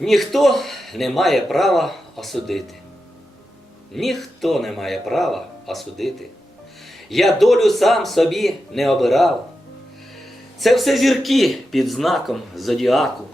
Ніхто не має права осудити. Ніхто не має права осудити. Я долю сам собі не обирав. Це все зірки під знаком зодіаку.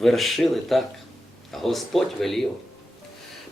Вершили так, Господь велів.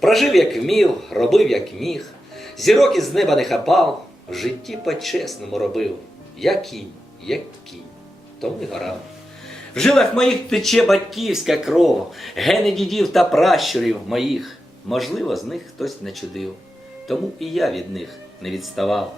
Прожив, як вмів, робив, як міг, зірок із неба не хапав, в житті по-чесному робив, як кінь, як кінь, тому й горав. В жилах моїх тече батьківська кров, гени дідів та пращурів моїх. Можливо, з них хтось не чудив, тому і я від них не відставав.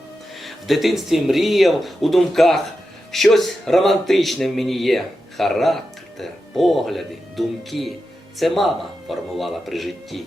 В дитинстві мріяв у думках, щось романтичне в мені є. Характер, погляди, думки. Це мама формувала при житті.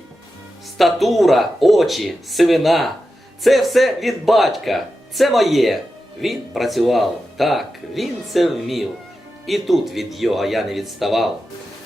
Статура, очі, сивина. Це все від батька. Це моє. Він працював. Так, він це вмів. І тут від його я не відставав.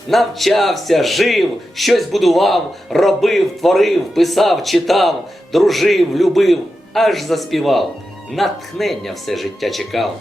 Навчався, жив, щось будував, робив, творив, писав, читав, дружив, любив, аж заспівав. Натхнення все життя чекав.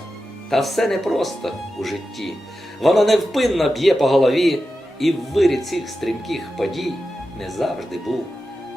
Та все непросто у житті. Воно невпинно б'є по голові, і в вирі цих стрімких подій не завжди був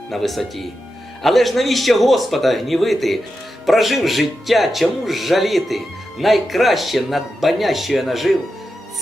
на висоті. Але ж навіщо Господа гнівити? Прожив життя, чому ж жаліти? Найкраще надбання, що я нажив,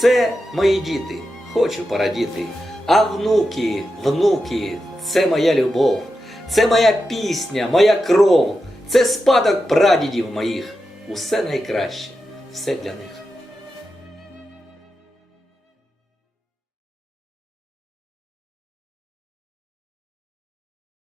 це мої діти, хочу порадіти. А внуки, внуки, це моя любов, це моя пісня, моя кров, це спадок прадідів моїх. Усе найкраще, все для них.